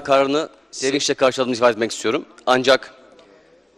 kararını sevinçle karşıladığımı ifade etmek istiyorum. Ancak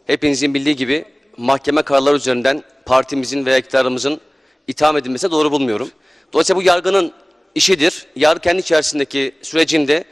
hepinizin bildiği gibi mahkeme kararları üzerinden partimizin veya iktidarımızın itham edilmesine doğru bulmuyorum. Dolayısıyla bu yargının işidir. Yargı kendi içerisindeki sürecinde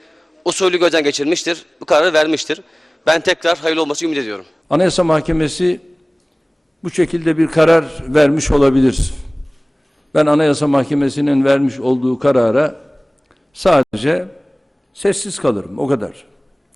usulü gözden geçirmiştir. Bu kararı vermiştir. Ben tekrar hayırlı olması ümit ediyorum. Anayasa Mahkemesi bu şekilde bir karar vermiş olabilir. Ben Anayasa Mahkemesi'nin vermiş olduğu karara sadece sessiz kalırım o kadar.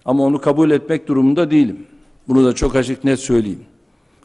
Ama onu kabul etmek durumunda değilim. Bunu da çok açık net söyleyeyim.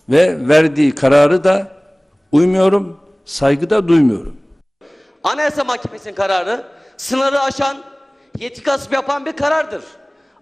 Ve verdiği kararı da uymuyorum, saygı da duymuyorum. Anayasa Mahkemesi'nin kararı sınırı aşan, yetki gasp yapan bir karardır.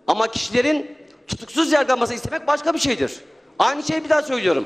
Ama kişilerin tutuksuz yargılanması istemek başka bir şeydir. Aynı şeyi bir daha söylüyorum.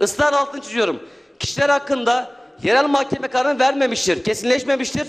Israr altını çiziyorum. Kişiler hakkında yerel mahkeme kararını vermemiştir, kesinleşmemiştir.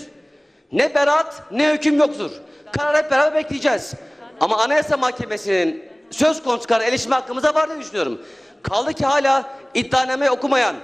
Ne beraat ne hüküm yoktur. Karar hep beraber bekleyeceğiz. Ama Anayasa Mahkemesi'nin söz konusu kararı eleştirme hakkımıza var diye düşünüyorum. Kaldı ki hala iddianameyi okumayan,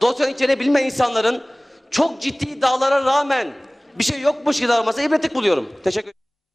dosyanın içeriğini bilmeyen insanların çok ciddi iddialara rağmen bir şey yokmuş gibi davranması ibretlik buluyorum. Teşekkür ederim.